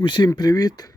Усім привіт!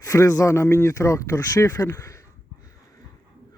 Фреза на міні-трактор Шифінг.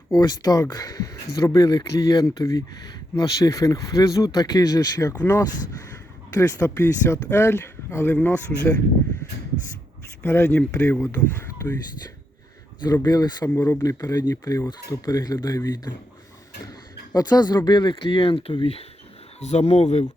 Ось так зробили клієнтові на шифінг фрезу, такий же ж, як в нас 350L, але в нас вже з переднім приводом. Тобто зробили саморобний передній привод, хто переглядає відео. А це зробили клієнтові. Замовив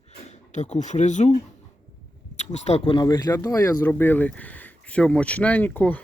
таку фрезу. Ось так вона виглядає. Зробили все мощненько.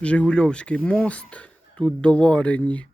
Жигульовський мост. Тут доварені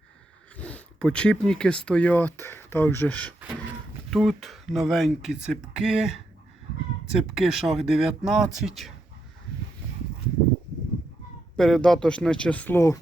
почіпники стоять. Також ж тут новенькі цепки. Цепки шах 19. Передаточне число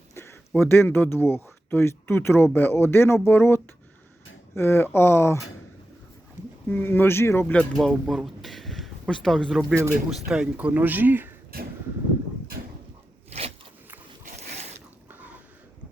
1 до 2. Тобто тут робить один оборот, е, а ножі роблять два обороти. Ось так зробили густенько ножі.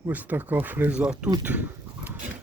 Ось така фреза. Тут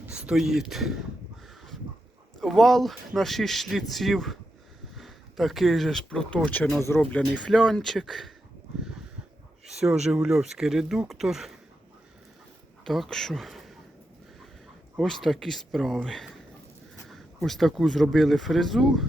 стоїть вал на 6 шліців. Такий же ж проточено зроблений флянчик. Все, Жигульовський редуктор. Так що ось такі справи. Ось таку зробили фрезу.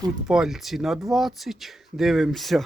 Тут пальці на 20. Дивимося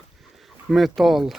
метал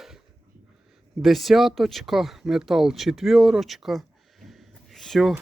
десяточка, метал четверочка. Все,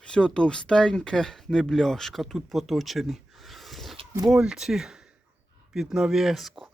все товстеньке, не бляшка. Тут поточені больці під нав'язку.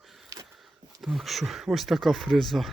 Так що ось така фреза.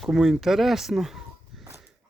Кому інтересно,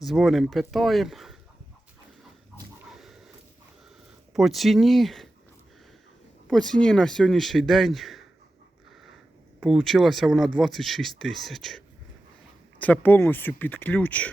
дзвонимо, питаємо. По ціні, по ціні на сьогоднішній день получилася вона 26 тисяч. Це повністю під ключ.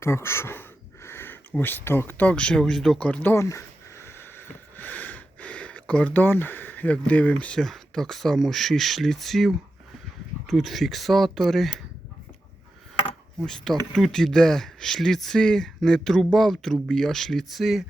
Так що ось так. Також ось до кардан. Кардан, як дивимося, так само 6 шліців. Тут фіксатори. Ось так. Тут іде шліци, не труба в трубі, а шліци.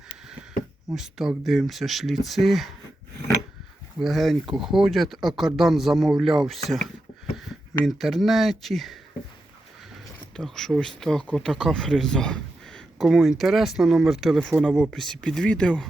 Ось так дивимося шліци. Легенько ходять, а кардан замовлявся в інтернеті. Так що ось так отака фреза. Кому інтересно, номер телефона в описі під відео.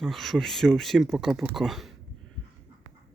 Так що все, всім пока-пока.